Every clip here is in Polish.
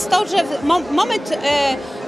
jest to, że moment e,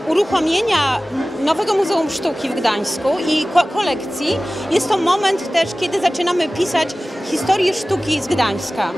uruchomienia nowego Muzeum Sztuki w Gdańsku i ko kolekcji jest to moment też, kiedy zaczynamy pisać historię sztuki z Gdańska.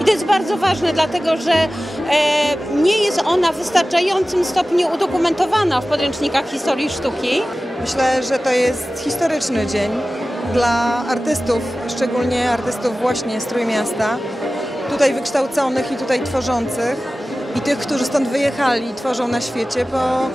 I to jest bardzo ważne, dlatego że e, nie jest ona w wystarczającym stopniu udokumentowana w podręcznikach historii sztuki. Myślę, że to jest historyczny dzień dla artystów, szczególnie artystów właśnie z Trójmiasta, tutaj wykształconych i tutaj tworzących i tych, którzy stąd wyjechali tworzą na świecie, bo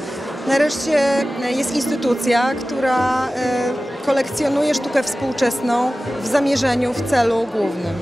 nareszcie jest instytucja, która e, kolekcjonuje sztukę współczesną w zamierzeniu, w celu głównym.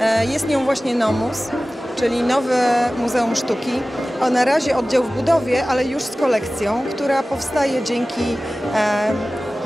E, Jest nią właśnie Nomus, czyli nowe Muzeum Sztuki. O, na razie oddział w budowie, ale już z kolekcją, która powstaje dzięki e,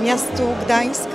miastu Gdańsk.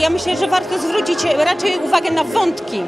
Ja myślę, że warto zwrócić raczej uwagę na wątki,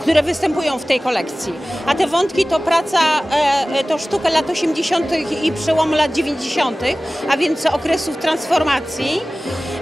które występują w tej kolekcji. A te wątki to praca, e, to sztuka lat 80. i przełomu lat 90., a więc okresów transformacji.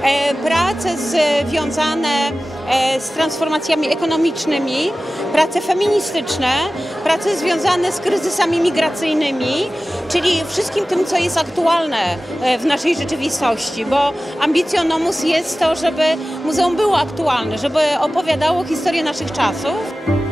E, Prace związane z transformacjami ekonomicznymi, prace feministyczne, prace związane z kryzysami migracyjnymi, czyli wszystkim tym, co jest aktualne e, w naszej rzeczywistości, bo ambicją Nomus jest to, żeby muzeum było aktualne, żeby opowiadało historię naszych czasów.